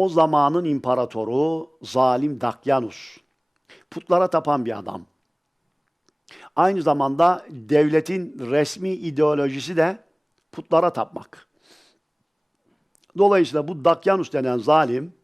O zamanın imparatoru zalim Dakyanus. Putlara tapan bir adam. Aynı zamanda devletin resmi ideolojisi de putlara tapmak. Dolayısıyla bu Dakyanus denen zalim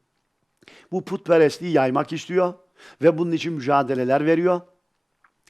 bu putperestliği yaymak istiyor ve bunun için mücadeleler veriyor.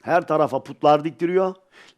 Her tarafa putlar diktiriyor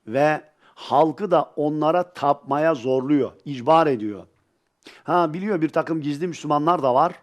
ve halkı da onlara tapmaya zorluyor, icbar ediyor. Ha biliyor bir takım gizli Müslümanlar da var.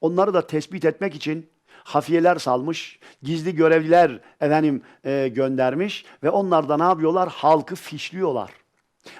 Onları da tespit etmek için hafiyeler salmış, gizli görevliler efendim e, göndermiş ve onlar da ne yapıyorlar? Halkı fişliyorlar.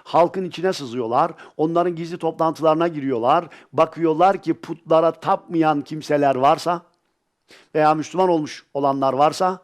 Halkın içine sızıyorlar. Onların gizli toplantılarına giriyorlar. Bakıyorlar ki putlara tapmayan kimseler varsa veya Müslüman olmuş olanlar varsa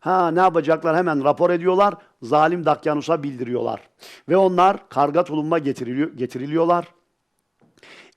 ha ne yapacaklar hemen rapor ediyorlar. Zalim Dakyanus'a bildiriyorlar. Ve onlar karga tulumba getiriliyor, getiriliyorlar.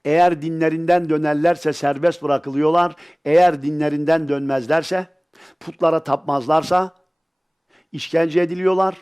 Eğer dinlerinden dönerlerse serbest bırakılıyorlar. Eğer dinlerinden dönmezlerse, putlara tapmazlarsa işkence ediliyorlar.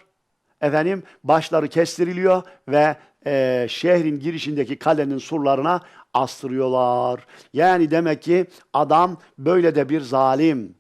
Efendim başları kestiriliyor ve e, şehrin girişindeki kalenin surlarına astırıyorlar. Yani demek ki adam böyle de bir zalim.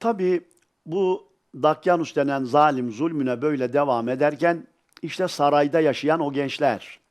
Tabi bu Dakyanus denen zalim zulmüne böyle devam ederken işte sarayda yaşayan o gençler.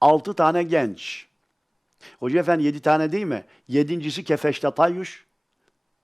Altı tane genç. Hoca efendi yedi tane değil mi? Yedincisi Kefeşte Tayyuş.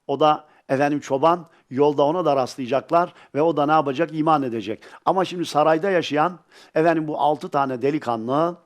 O da efendim çoban. Yolda ona da rastlayacaklar ve o da ne yapacak? İman edecek. Ama şimdi sarayda yaşayan efendim bu altı tane delikanlı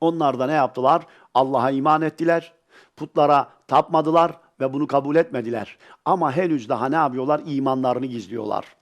onlar da ne yaptılar? Allah'a iman ettiler. Putlara tapmadılar ve bunu kabul etmediler. Ama henüz daha ne yapıyorlar? İmanlarını gizliyorlar.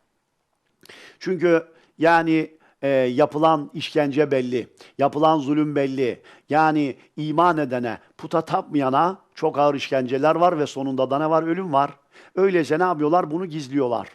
Çünkü yani e, yapılan işkence belli, yapılan zulüm belli. Yani iman edene, puta tapmayana çok ağır işkenceler var ve sonunda da ne var? Ölüm var. Öyleyse ne yapıyorlar? Bunu gizliyorlar.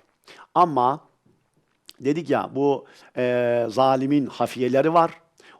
Ama dedik ya bu e, zalimin hafiyeleri var.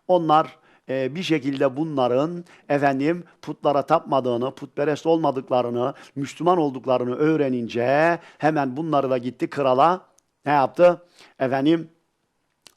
Onlar e, bir şekilde bunların efendim putlara tapmadığını, putperest olmadıklarını, Müslüman olduklarını öğrenince hemen bunları da gitti krala ne yaptı? Efendim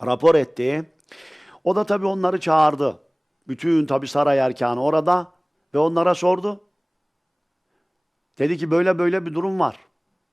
rapor etti. O da tabii onları çağırdı. Bütün tabii saray erkanı orada ve onlara sordu. Dedi ki böyle böyle bir durum var.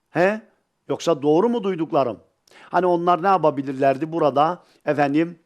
He? Yoksa doğru mu duyduklarım? Hani onlar ne yapabilirlerdi burada? Efendim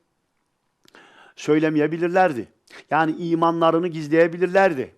söylemeyebilirlerdi. Yani imanlarını gizleyebilirlerdi.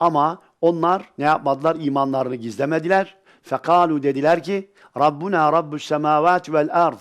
Ama onlar ne yapmadılar? İmanlarını gizlemediler. Fekalu dediler ki Rabbuna Rabbus semavati vel ard.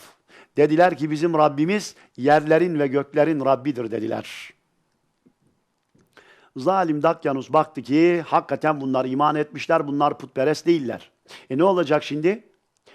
Dediler ki bizim Rabbimiz yerlerin ve göklerin Rabbidir dediler. Zalim Dakyanus baktı ki hakikaten bunlar iman etmişler, bunlar putperest değiller. E ne olacak şimdi?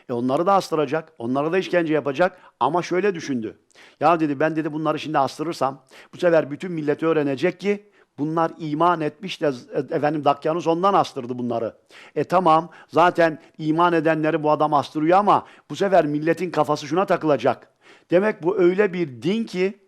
E onları da astıracak, onlara da işkence yapacak ama şöyle düşündü. Ya dedi ben dedi bunları şimdi astırırsam bu sefer bütün milleti öğrenecek ki bunlar iman etmiş de efendim Dakyanus ondan astırdı bunları. E tamam zaten iman edenleri bu adam astırıyor ama bu sefer milletin kafası şuna takılacak. Demek bu öyle bir din ki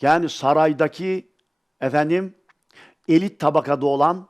yani saraydaki efendim elit tabakada olan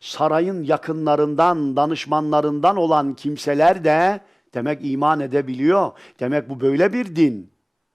sarayın yakınlarından, danışmanlarından olan kimseler de demek iman edebiliyor. Demek bu böyle bir din.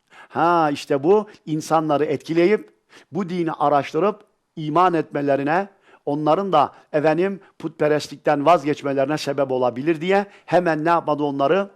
Ha işte bu insanları etkileyip bu dini araştırıp iman etmelerine, onların da efendim putperestlikten vazgeçmelerine sebep olabilir diye hemen ne yapmadı onları?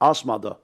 Asmadı.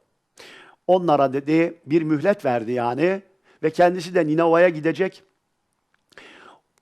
Onlara dedi bir mühlet verdi yani ve kendisi de Ninova'ya gidecek.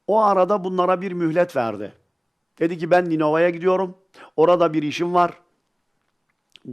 O arada bunlara bir mühlet verdi. Dedi ki ben Ninova'ya gidiyorum. Orada bir işim var.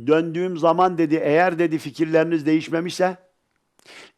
Döndüğüm zaman dedi eğer dedi fikirleriniz değişmemişse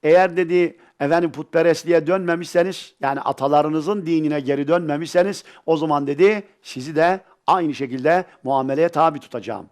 eğer dedi efendim putperestliğe dönmemişseniz yani atalarınızın dinine geri dönmemişseniz o zaman dedi sizi de aynı şekilde muameleye tabi tutacağım.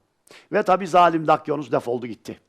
Ve tabi zalim Dakyanus defoldu gitti.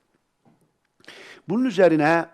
Bunun üzerine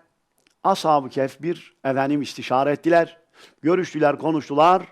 Ashab-ı Kehf bir efendim istişare ettiler. Görüştüler, konuştular.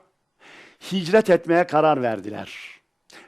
Hicret etmeye karar verdiler.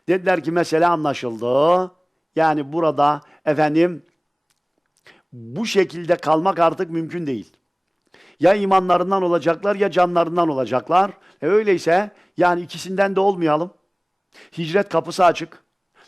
Dediler ki mesele anlaşıldı. Yani burada efendim bu şekilde kalmak artık mümkün değil. Ya imanlarından olacaklar ya canlarından olacaklar. E öyleyse yani ikisinden de olmayalım. Hicret kapısı açık.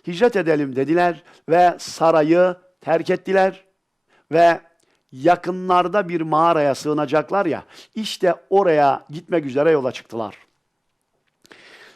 Hicret edelim dediler ve sarayı terk ettiler ve yakınlarda bir mağaraya sığınacaklar ya, işte oraya gitmek üzere yola çıktılar.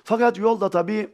Fakat yolda tabii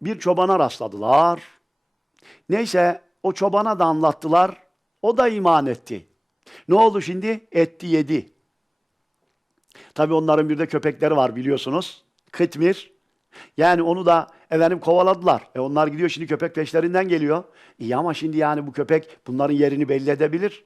bir çobana rastladılar. Neyse o çobana da anlattılar. O da iman etti. Ne oldu şimdi? Etti yedi. Tabii onların bir de köpekleri var biliyorsunuz. Kıtmir. Yani onu da efendim kovaladılar. E onlar gidiyor şimdi köpek peşlerinden geliyor. İyi ama şimdi yani bu köpek bunların yerini belli edebilir.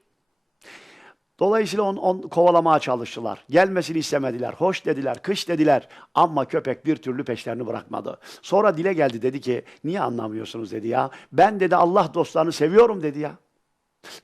Dolayısıyla onu on, kovalamaya çalıştılar. Gelmesini istemediler. Hoş dediler, kış dediler. Ama köpek bir türlü peşlerini bırakmadı. Sonra dile geldi dedi ki niye anlamıyorsunuz dedi ya. Ben dedi Allah dostlarını seviyorum dedi ya.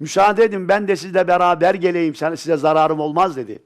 Müsaade edin ben de sizle beraber geleyim. Sen, size zararım olmaz dedi.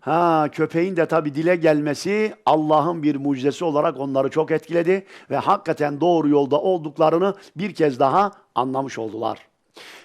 Ha köpeğin de tabi dile gelmesi Allah'ın bir mucizesi olarak onları çok etkiledi ve hakikaten doğru yolda olduklarını bir kez daha anlamış oldular.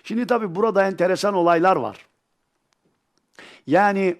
Şimdi tabi burada enteresan olaylar var. Yani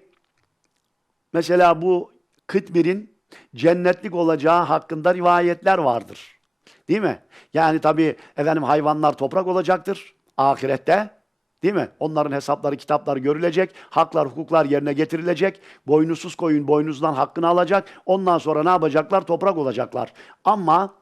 mesela bu Kıtmir'in cennetlik olacağı hakkında rivayetler vardır. Değil mi? Yani tabi efendim hayvanlar toprak olacaktır ahirette. Değil mi? Onların hesapları, kitapları görülecek, haklar, hukuklar yerine getirilecek. Boynuzsuz koyun boynuzdan hakkını alacak. Ondan sonra ne yapacaklar? Toprak olacaklar. Ama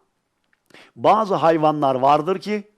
bazı hayvanlar vardır ki,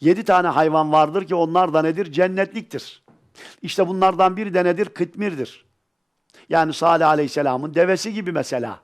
yedi tane hayvan vardır ki onlar da nedir? Cennetliktir. İşte bunlardan biri de nedir? Kıtmirdir. Yani Salih Aleyhisselam'ın devesi gibi mesela.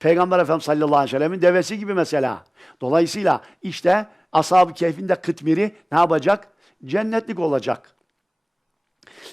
Peygamber Efendimiz sallallahu aleyhi ve sellemin devesi gibi mesela. Dolayısıyla işte Ashab-ı Kehf'in de kıtmiri ne yapacak? Cennetlik olacak.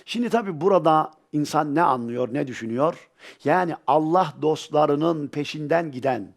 Şimdi tabi burada insan ne anlıyor, ne düşünüyor? Yani Allah dostlarının peşinden giden,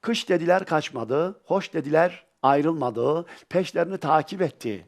kış dediler kaçmadı, hoş dediler ayrılmadı, peşlerini takip etti.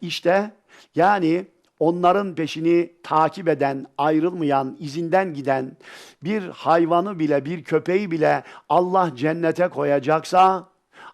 İşte yani onların peşini takip eden, ayrılmayan, izinden giden bir hayvanı bile, bir köpeği bile Allah cennete koyacaksa,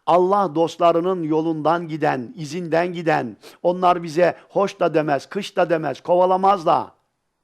Allah dostlarının yolundan giden, izinden giden, onlar bize hoş da demez, kış da demez, kovalamaz da.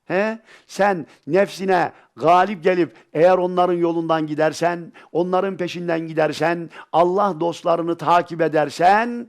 He? Sen nefsine galip gelip eğer onların yolundan gidersen, onların peşinden gidersen, Allah dostlarını takip edersen,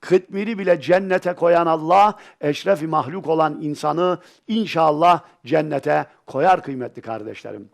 Kıtmiri bile cennete koyan Allah, eşrefi mahluk olan insanı inşallah cennete koyar kıymetli kardeşlerim.